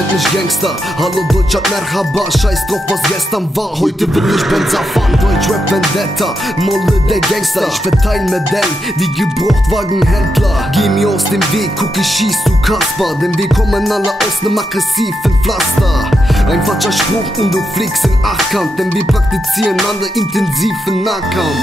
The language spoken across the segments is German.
sind nicht Gangster. Hallo Deutschland, Merhaba, scheiß drauf, was gestern war. Heute will ich Benzer fahren, Deutschrap Vendetta. Molle der Gangster, ich verteil Medaillen wie Gebrauchtwagenhändler. Geh mir aus dem Weg, guck, ich schieß, du Kasper. Denn wir kommen alle aus nem aggressiven Pflaster. Ein falscher Spruch und du fliegst in Achtkant, denn wir praktizieren alle intensiven Nahkampf.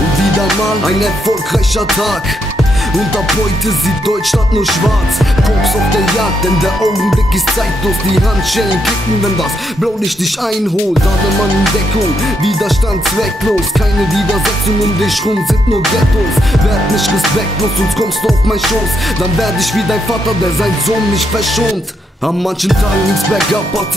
Und wieder mal ein erfolgreicher Tag. Und ab heute sieht Deutschland nur schwarz. Koks auf der Jagd, denn der Augenblick ist zeitlos. Die Handschellen kicken, wenn das Blaulicht dich einholt. Alle Mann in Deckung, Widerstand zwecklos. Keine Widersetzung um dich rum, sind nur Ghettos. Werd nicht respektlos, sonst kommst du auf mein Schoß. Dann werd ich wie dein Vater, der sein Sohn nicht verschont. An manchen Tagen ging's bergab, als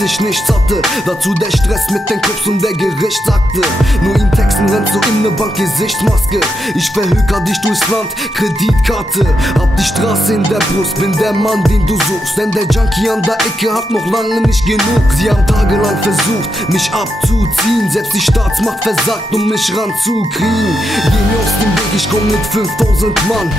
ich nichts hatte. Dazu der Stress mit den Cops und der Gerichtsakte. Nur in Texten rennst du in ne Bank Gesichtsmaske. Ich verhöker dich durchs Land, Kreditkarte. Hab die Straße in der Brust, bin der Mann, den du suchst. Denn der Junkie an der Ecke hat noch lange nicht genug. Sie haben tagelang versucht, mich abzuziehen. Selbst die Staatsmacht versagt, um mich ranzukriegen. Geh mir aus dem Weg, ich komm mit 5000 Mann.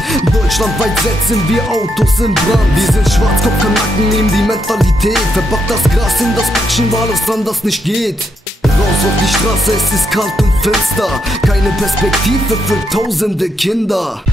Deutschlandweit setzen wir Autos in Brand. Wir sind Schwarzkopfkanacken, nehmen die Mentalität. Verpackt das Gras in das Päckchen, weil es anders nicht geht. Raus auf die Straße, es ist kalt und finster. Keine Perspektive für tausende Kinder.